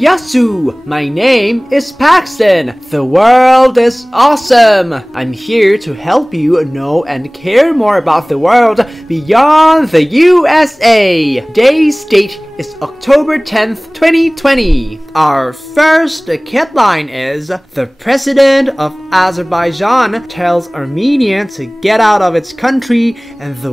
Yasu! My name is Paxton. The world is awesome. I'm here to help you know and care more about the world beyond the USA. Today's date is October 10th, 2020. Our first headline is The President of Azerbaijan tells Armenia to get out of its country and the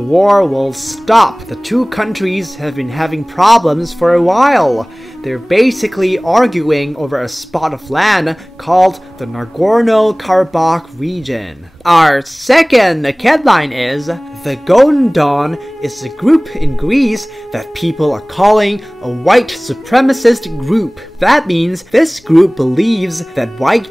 war will stop. The two countries have been having problems for a while. They're basically arguing over a spot of land called the Nagorno Karabakh region. Our second headline is The Golden Dawn is a group in Greece that people are calling a white supremacist group. That means this group believes that white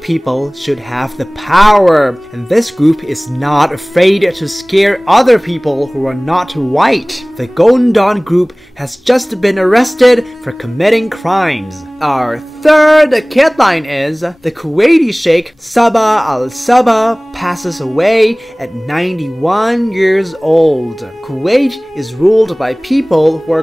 people should have the power, and this group is not afraid to scare other people who are not white. The Golden Dawn group has just been arrested for committing crimes. Our third headline is The Kuwaiti Sheikh Sabah al Sabah passes away at 91 years old. Kuwait is ruled by people who are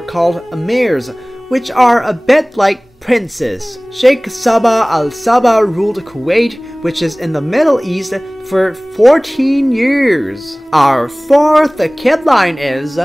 called emirs, which are a bit like princes. Sheikh Sabah al Sabah ruled Kuwait, which is in the Middle East, for 14 years. Our fourth headline is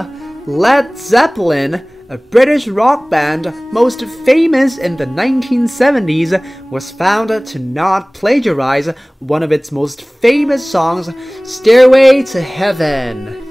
Led Zeppelin a British rock band most famous in the 1970s, was found to not plagiarize one of its most famous songs, Stairway to Heaven.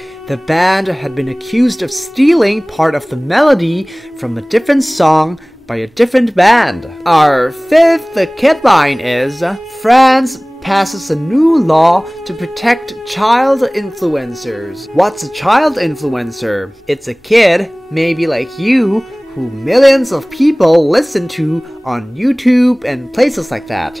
The band had been accused of stealing part of the melody from a different song by a different band. Our fifth headline is France passes a new law to protect child influencers. What's a child influencer? It's a kid, maybe like you, who millions of people listen to on YouTube and places like that.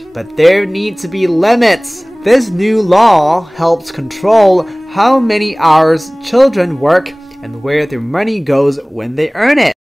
But there need to be limits. This new law helps control how many hours children work and where their money goes when they earn it.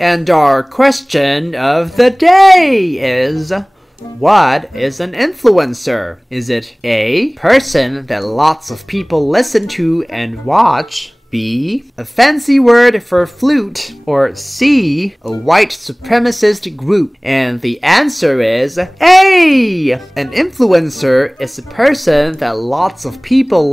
And our question of the day is What is an influencer? Is it A. Person that lots of people listen to and watch? B. A fancy word for flute. Or C. A white supremacist group. And the answer is A. An influencer is a person that lots of people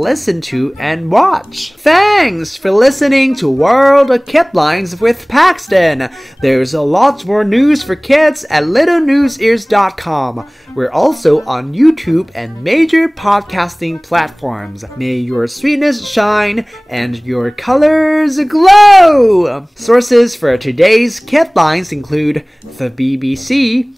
listen to and watch. Thanks for listening to World of Kidlines with Paxton. There's a lot more news for kids at littlenewsears.com. We're also on YouTube and major podcasting platforms. May your sweetness shine and your colors glow! Sources for today's headlines include the BBC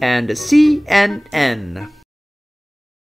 and CNN.